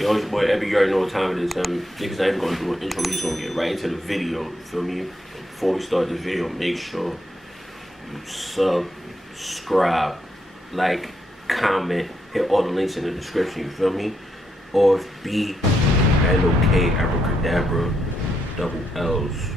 Yo, it's your boy Ebby. You already know what time it is. Um, niggas not even gonna do an intro. We just gonna get right into the video. You feel me? Before we start the video, make sure you subscribe, like, comment, hit all the links in the description. You feel me? Or B L O K Abra Cadabra double L's.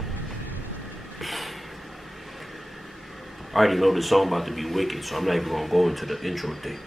I already know the song about to be wicked, so I'm not even gonna go into the intro thing.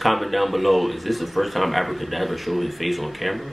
Just comment down below. Is this the first time Abra Cadabra showed his face on camera?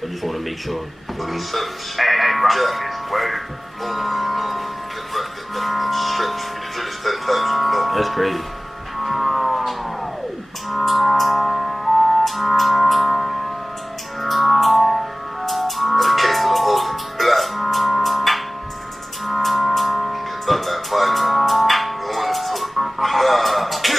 I just want to make sure. Hey, hey, rock this word. That's crazy.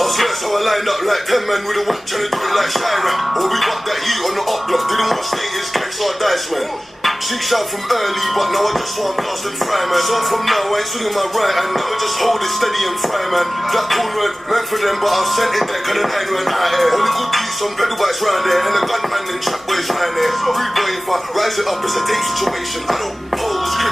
I swear, so I lined up like 10 men with a watch trying to do it like Sharon. Or we got that heat on the up block, didn't want his case or dice man. She shout from early, but now I just want blast and fry man. So from now I ain't swinging my right and now I just hold it steady and fry man. That cool word meant for them, but I sent it there the nine went out here. Only good beats on pedal bikes round there and the gunman and trap boys round there. Rude boy if I rise it up, it's a date situation. I don't grip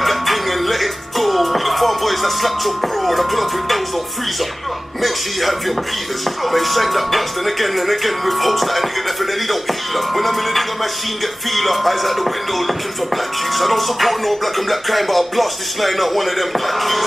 that thing and let it go. The farm boys that slapped your bro I pull up with those, don't freeze up. Make sure you have your beaters. May shank that once, then again and again with hopes that a nigga definitely don't heal up. When I'm in a nigga machine, get feel up. Eyes out the window looking for black keys. I don't support no black and black crime, but I blast this nine out one of them black keys.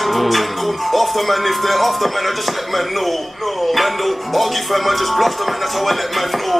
Called after man, if they're after man, I just let man know. Man don't argue fam, I just blast them, man, that's how I let man know.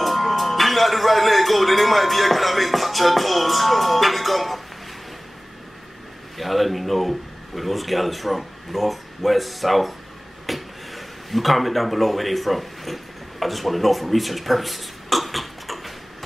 Lean out the right leg, go, then it might be a good I make touch her toes. Baby come. Y'all let me know where those gals from. North, west, south. You comment down below where they from. I just want to know for research purposes.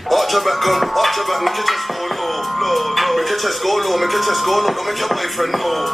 Arch your back, come, arch your back, make your chest go low, low, low. Make your chest go low, make your chest go low, don't make your boyfriend know.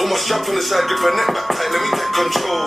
Put my strap on the side, grip her neck back tight, let me take control.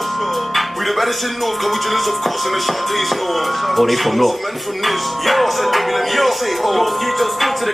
We the baddest in North, cause we jealous of course, and the Shanties know. Oh, they from North. Men from this. Yo, I said, baby, let me Yo, say, oh. he just go to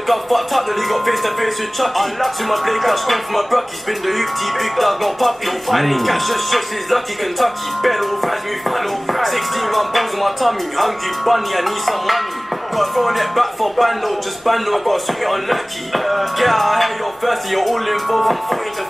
the gun, fucked up, then he got face to face with Chucky. See my play cash, come from my brucky, spin the hoop, big dog, no puppy. Finally, catch the shots, is lucky, Kentucky. Better fries, me final. 16 round balls on my tummy, hungry bunny, I need some money. Got throwing it back for bando, just bando, got swing it on lucky. Get out here, you're thirsty, you're all involved from 40 to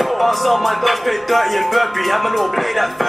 30. Bounce out, man, does pay dirty and burpee. Have a little blade at 30.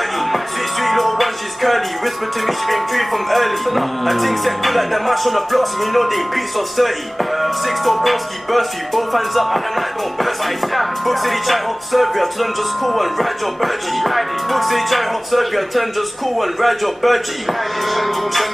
Sweet, curly. Whisper to me, she been free from early. I think set good like the match on the blocks, and you know they beats of 30. Six door broski, burst you, both hands up, and the night don't burst me. Book City try hop you, tell just cool and ride your burgie. Book City try hop you, tell just cool and ride your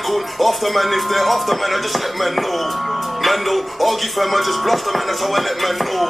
call, after man, if they're after man, I just let man know. Man don't argue fam, I just blast them, man, that's how I let man know.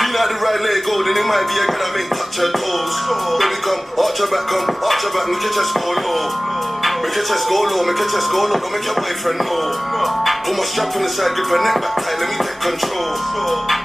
Lean out the right leg, go, then it might be a good I make touch her toes. Baby come, arch your back, come, arch your back, make your chest go low. Make your chest go low, make your chest go low, don't make your boyfriend know. Strap on the side, grip her neck back tight, let me take control.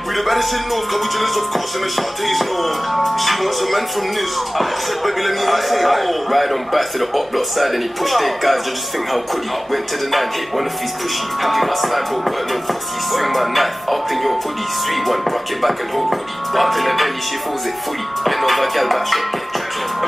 We the baddest in North, cause we jealous of course, and the Shanties know. She wants a man from this. I said, baby, let me you say. Ride on back to the up block side and he pushed their guys, I just think how could he? Went to the nine, hit one of his pushy. Happy my slide, but work no pussy Swing my knife, up in your hoodie. Sweet one, rock it back and hold hoodie. Up in the belly, she feels it fully. Bend over, gal back shot,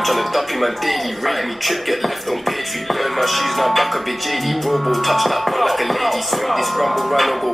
I'm tryna duppy man daily, rate me Trip get left on page three my shoes, now back a bit JD Robo touch that one like a lady Swing this rumble, run or go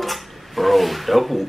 Bro, double.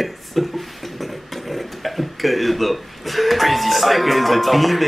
is so. That nigga is the. Crazy nigga is a demon.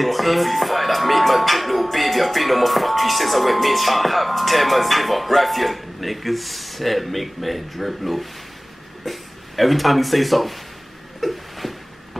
That make man drip, little baby I've been on my factory since I went mainstream Tear man's liver, rifle Nigga said make man drip low. Every time he say something,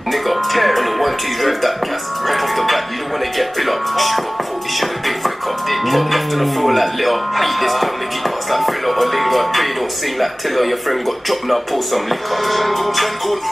Nigga, on the one twos, rev that gas. Right off the bat, you don't wanna get fill up. She got caught, this shit a big up. They pop left on the floor like litter. Beat this dumb, it dance like thriller or linger. Pray don't sing like Tiller. Your friend got dropped, now pour some liquor.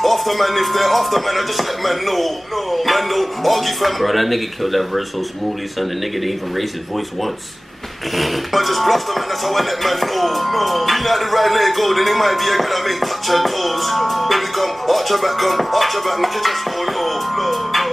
After man, if they're after man, I just let man know. Man don't argue fam, bro, that nigga killed that verse so smoothly, son. The nigga didn't even raise his voice once. I just blast them, man, that's how I let man know. Lean out the right leg, go, then it might be a good I make touch her toes. Baby come, arch your back, come, arch your back, make your chest go low.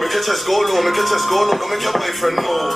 Make your chest go low, make your chest go low, don't make your boyfriend know.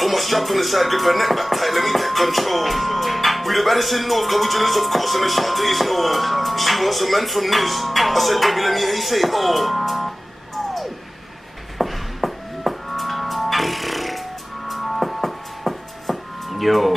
Put my strap on the side, grip her neck back tight, let me take control. We the baddest in North, cause we drillers, of course, and the Shantays know. She wants a man from this. I said, baby, let me hear you say, oh. Yo.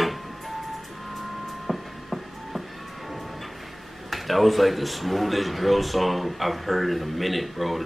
That was like the smoothest drill song I've heard in a minute, bro.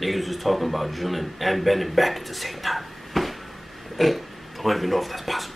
Niggas was talking about drilling and bending back at the same time. I don't even know if that's possible.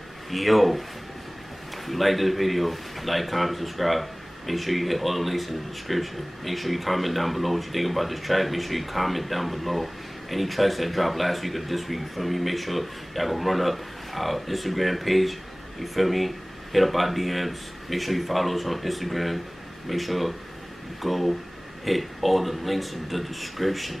Yo, if you like this video, like, comment, subscribe. Make sure you hit all the links in the description. Make sure you comment down below what you think about this track. Make sure you comment down below any tracks that dropped last week or this week. You feel me? Make sure y'all go run up our Instagram page. You feel me? Hit up our DMs. Make sure you follow us on Instagram. Make sure you go hit all the links in the description.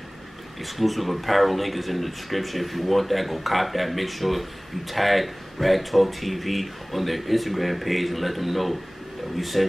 Exclusive apparel link is in the description. If you want that, go cop that. Make sure you tag Rag Talk TV on their Instagram page and let them know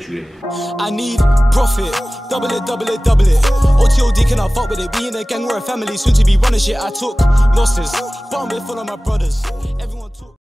you. I need profit, double it, double it, double it. OTOD can I fuck with it? We in a gang, we're a family, soon to be running shit. I took losses, I'm with full of my brothers. Everyone talk.